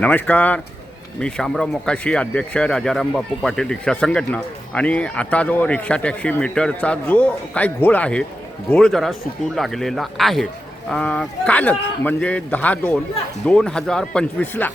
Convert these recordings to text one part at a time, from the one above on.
नमस्कार. मी शामराव मोकाशी अध्यक्ष राजाराम बापू पाटील रिक्षा संघटना. आणि आता जो रिक्षा टॅक्सी मीटरचा जो काही घोळ आहे घोळ जरा सुटू लागलेला आहे. कालच म्हणजे दहा दोन दोन हजार पंचवीसला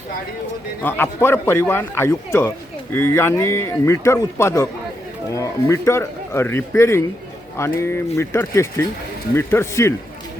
अप्पर परिवहन आयुक्त यांनी मीटर उत्पादक मीटर रिपेरिंग आणि मीटर टेस्टिंग मीटर सील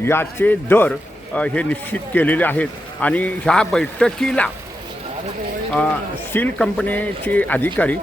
याचे दर हे निश्चित केलेले आहेत. आणि ह्या बैठकीला स्टील सील कंपनीचे अधिकारी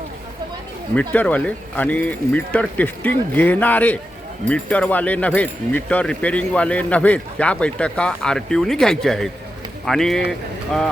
मीटरवाले आणि मीटर टेस्टिंग घेणारे मीटरवाले नव्हेत मीटर रिपेरिंगवाले नव्हेत ह्या बैठका आर टी ओनी घ्यायच्या आहेत. आणि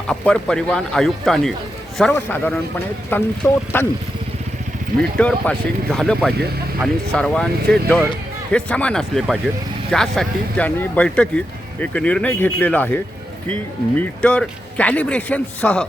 अप्पर परिवहन आयुक्तांनी सर्वसाधारणपणे तंतोतंत मीटर पासिंग झालं पाहिजे आणि सर्वांचे दर हे समान असले पाहिजेत. त्यासाठी त्यांनी बैठकीत एक निर्णय घेतलेला आहे की मीटर कॅलिब्रेशनसह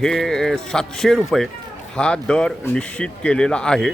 हे सातशे रुपये हा दर निश्चित केलेला आहे.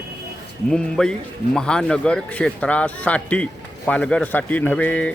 मुंबई महानगर क्षेत्रासाठी पालघरसाठी नव्हे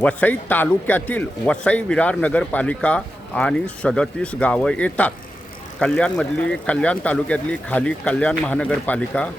वसई तालुक्यातील वसई विरार नगरपालिका आणि सदतीस गावं येतात. कल्याणमधली कल्याण तालुक्यातली खाली कल्याण महानगरपालिका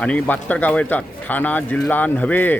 आणि बहात्तर गावं येतात. ठाणा जिल्हा नव्हे.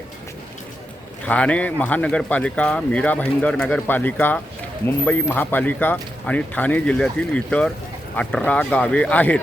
ठाणे महानगरपालिका मीरा भाईंदर नगरपालिका मुंबई महापालिका आणि ठाणे जिल्ह्यातील इतर अठरा गावे आहेत.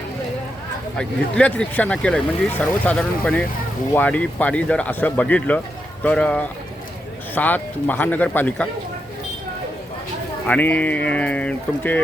इथल्याच रिक्षांना केलं आहे म्हणजे सर्वसाधारणपणे वाडी पाडी जर असं बघितलं तर सात महानगरपालिका आणि तुमचे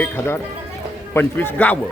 एक हजार पंचवीस गावं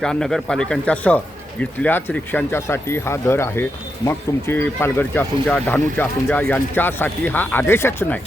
त्या नगरपालिकांच्या सह इथल्याच रिक्षांच्यासाठी हा दर आहे. मग तुमची पालघरच्या असून द्या डहाणूच्या असून द्या यांच्यासाठी हा आदेशच नाही.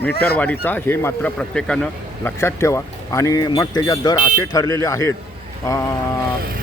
मीटरवाढीचा हे मात्र प्रत्येकानं लक्षात ठेवा. आणि मग त्याच्यात दर असे ठरलेले आहेत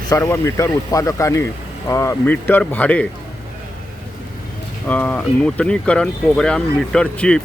सर्व मीटर उत्पादकांनी मीटर भाडे नूतनीकरण प्रोग्रॅम मीटर चिप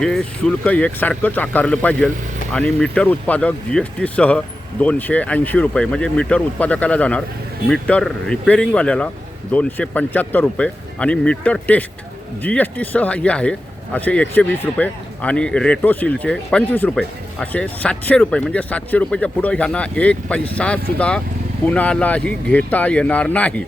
हे शुल्क एकसारखंच आकारलं पाहिजे. आणि मीटर उत्पादक जी एस टीसह दोनशे ऐंशी रुपये म्हणजे मीटर उत्पादकाला जाणार. मीटर रिपेरिंगवाल्याला दोनशे पंच्याहत्तर रुपये आणि मीटर टेस्ट जी एस टीसह हे आहे असे एकशे वीस रुपये आणि रेटोसिलचे पंचवीस रुपये असे सातशे रुपये म्हणजे सातशे रुपयेच्या पुढं ह्यांना एक पैसासुद्धा कुणालाही घेता येणार नाही.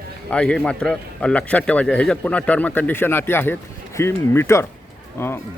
हे मात्र लक्षात ठेवायचं आहे. ह्याच्यात पुन्हा टर्म कंडिशन आती आहेत. ही मीटर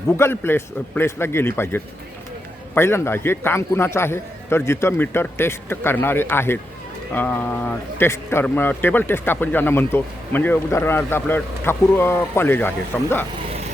गुगल प्लेस प्लेसला गेली पाहिजेत. पहिल्यांदा हे काम कुणाचं आहे? तर जिथं मीटर टेस्ट करणारे आहेत टेस्ट टर्म टेबल टेस्ट आपण ज्यांना म्हणतो म्हणजे उदाहरणार्थ आपलं ठाकूर कॉलेज आहे समजा.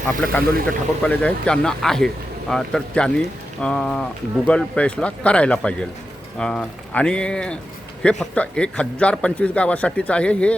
आपलं कांदोलीचं ठाकूर कॉलेज आहे त्यांना आहे. तर त्यांनी गुगल पेसला करायला पाहिजे. आणि हे फक्त एक हजार पंचवीस गावासाठीच आहे हे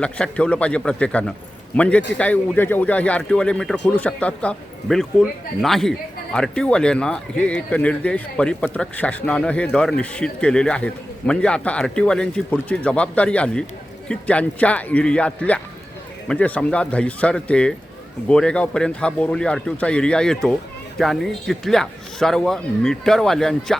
लक्षात ठेवलं पाहिजे प्रत्येकानं. म्हणजे ती काय उद्याच्या उद्या हे आर टीवाले मीटर खोलू शकतात का? बिलकुल नाही. आर टीवाल्यांना हे एक निर्देश परिपत्रक शासनानं हे दर निश्चित केलेले आहेत. म्हणजे आता आर टीवाल्यांची पुढची जबाबदारी आली की त्यांच्या एरियातल्या म्हणजे समजा दहिसर ते गोरेगावपर्यंत हा बोरोली आर टी ओचा एरिया येतो त्यांनी तिथल्या सर्व मीटरवाल्यांच्या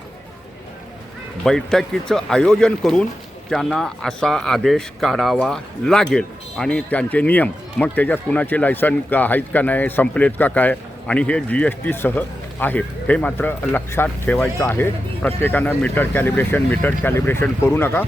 बैठकीचं आयोजन करून त्यांना असा आदेश काढावा लागेल. आणि त्यांचे नियम मग त्याच्यात कुणाचे लायसन का आहेत का नाही संपलेत का काय आणि हे जी एस टीसह आहे. हे मात्र लक्षात ठेवायचं आहे. प्रत्येकानं मीटर कॅलिब्रेशन मीटर कॅलिब्रेशन करू नका.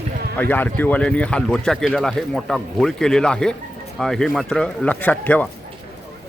या आर टी ओवाल्यांनी हा लोचा केलेला आहे मोठा घोळ केलेला आहे. हे मात्र लक्षात ठेवा.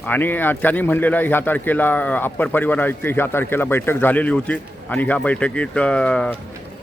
आणि त्यांनी म्हणलेलं आहे ह्या तारखेला अप्पर परिवहन आयुक्त ह्या तारखेला बैठक झालेली होती. आणि ह्या बैठकीत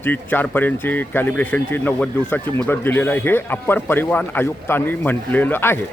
ती तीस चारपर्यंतची कॅलिब्रेशनची नव्वद दिवसाची मुदत दिलेलं आहे. हे अप्पर परिवहन आयुक्तांनी म्हटलेलं आहे.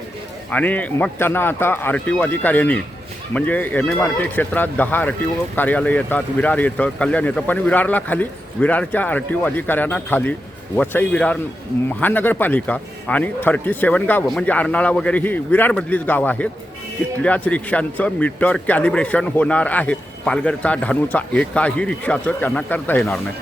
आणि मग त्यांना आता आर टी ओ अधिकाऱ्यांनी म्हणजे एम एम आर टी क्षेत्रात दहा आर टी ओ कार्यालय येतात विरार येतं कल्याण येतं पण विरारला खाली विरारच्या आर टी ओ अधिकाऱ्यांना खाली वसई विरार महानगरपालिका आणि थर्टी सेवन गावं म्हणजे अर्नाळा वगैरे ही विरारमधलीच गावं आहेत. तिथल्याच रिक्षांचं मीटर कॅलिब्रेशन होणार आहे. पालघरचा डहाणूचा एकाही रिक्षाचं त्यांना करता येणार नाही.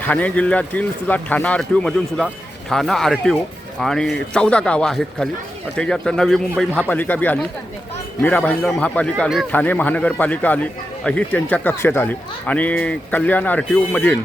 ठाणे जिल्ह्यातील सुद्धा ठाणा आर टी ओमधून सुद्धा ठाणा आर टी ओ आणि चौदा गावं आहेत खाली. त्याच्यात नवी मुंबई महापालिका बी आली. मीरा भाईंदर महापालिका आली ठाणे महानगरपालिका आली ही त्यांच्या कक्षेत आली. आणि कल्याण आर टी ओमधील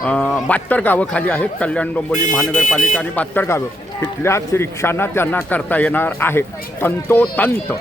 बहात्तर गावं खाली आहेत. कल्याण डोंबोली महानगरपालिका आणि बहात्तर गावं. तिथल्याच रिक्षांना त्यांना करता येणार आहे. तंतोतंत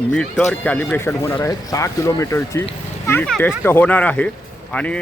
मीटर कॅलिब्रेशन होणार आहे. सहा किलोमीटरची ही टेस्ट होणार आहे. आणि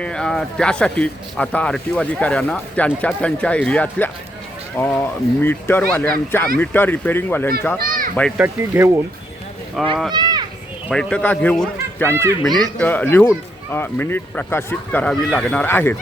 त्यासाठी आता आर टी ओ अधिकाऱ्यांना त्यांच्या त्यांच्या एरियातल्या मीटरवाल्यांच्या मीटर रिपेरिंगवाल्यांच्या बैठकी घेऊन बैठका घेऊन त्यांची मिनिट लिहून मिनिट प्रकाशित करावी लागणार आहेत.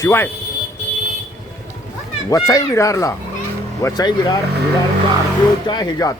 शिवाय वसई विरारला वसई विरार विरारच्या आर टी ओच्या ह्याच्यात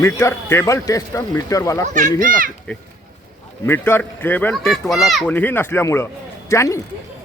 मीटर टेबल टेस्ट मीटरवाला कोणीही नसले मीटर टेबल टेस्टवाला कोणीही नसल्यामुळं त्यांनी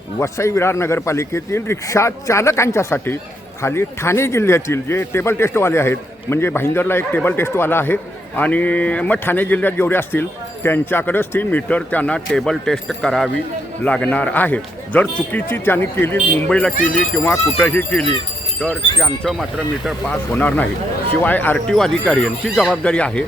वसई विरार नगरपालिकेतील रिक्षा चालकांच्यासाठी खाली ठाणे जिल्ह्यातील जे टेबल टेस्टवाले आहेत म्हणजे भाईंदरला एक टेबल टेस्टवाला आहे आणि मग ठाणे जिल्ह्यात जेवढे असतील त्यांच्याकडंच ती मीटर त्यांना टेबल टेस्ट करावी लागणार आहे. जर चुकीची त्यांनी केली मुंबईला केली किंवा कुठंही केली तर त्यांचं मात्र मीटर पास होणार नाही. शिवाय आर टी ओ अधिकारी यांची जबाबदारी आहे.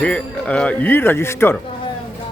हे ई रजिस्टर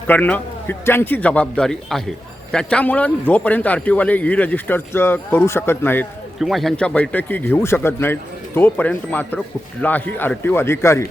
करणं ही त्यांची जबाबदारी आहे. त्याच्यामुळं जोपर्यंत आर टीवाले ई रजिस्टरचं करू शकत नाहीत किंवा ह्यांच्या बैठकी घेऊ शकत नाहीत तोपर्यंत मात्र कुठलाही आर टी ओ अधिकारी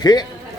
हे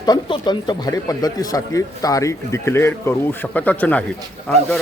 तंतोतंत भाडे पद्धतीसाठी तारीख डिक्लेअर करू शकतच नाही जर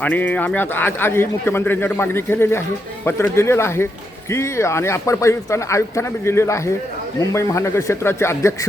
आणि आम्ही आता आज आजही मुख्यमंत्र्यांकडे मागणी केलेली आहे पत्र दिलेलं आहे की आणि अपर आयुक्तांना आयुक्तांना बी दिलेलं आहे मुंबई महानगर क्षेत्राचे अध्यक्ष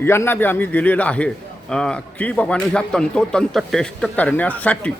यांना बी आम्ही दिलेलं आहे की बाबांनो ह्या तंतोतंत टेस्ट करण्यासाठी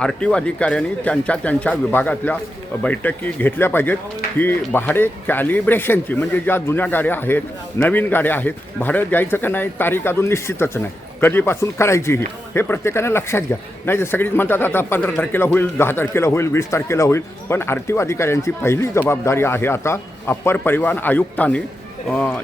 आर टी ओ अधिकाऱ्यांनी त्यांच्या त्यांच्या विभागातल्या बैठकी घेतल्या पाहिजेत. ही भाडे कॅलिब्रेशनची म्हणजे ज्या जुन्या गाड्या आहेत नवीन गाड्या आहेत भाडं द्यायचं का नाही तारीख अजून निश्चितच नाही. कधीपासून करायची ही हे प्रत्येकाने लक्षात घ्या. नाही तर सगळीच म्हणतात आता पंधरा तारखेला होईल दहा तारखेला होईल वीस तारखेला होईल. पण आर टी ओ अधिकाऱ्यांची पहिली जबाबदारी आहे आता अप्पर परिवहन आयुक्तांनी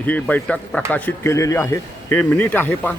ही बैठक प्रकाशित केलेली आहे. हे मिनिट आहे पा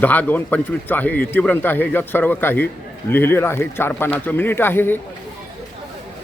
दहा दोन पंचवीसचं आहे इतिव्रंत आहे ज्यात सर्व काही लिहिलेलं आहे चार पानाचं मिनिट आहे हे.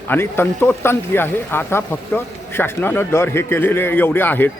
आणि तंतोतंत जे आहे आता फक्त शासनानं दर हे केलेले एवढे आहेत.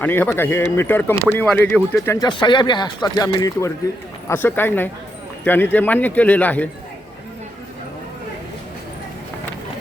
आणि हे बघा हे मीटर कंपनीवाले जे होते त्यांच्या सह्या बी असतात या मिनिटवरती. असं काही नाही. त्यांनी ते मान्य केलेलं आहे.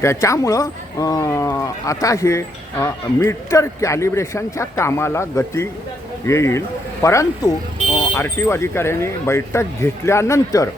त्याच्यामुळं आता हे मीटर कॅलिब्रेशनच्या कामाला गती येईल. परंतु आर टी ओ अधिकाऱ्यांनी बैठक घेतल्यानंतर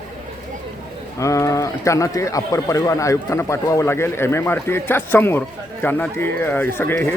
त्यांना ते अप्पर परिवहन आयुक्तांना पाठवावं लागेल. एम एम आर टी एच्या समोर त्यांना ते सगळे हे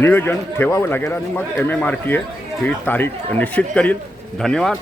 नियोजन ठेवावं लागेल आणि मग M M R T A ही तारीख निश्चित करील. धन्यवाद.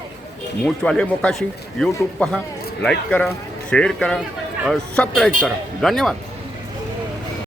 मूचवाले मोकाशी. यूट्यूब पहा. लाईक करा. शेअर करा. सबस्क्राईब करा. धन्यवाद.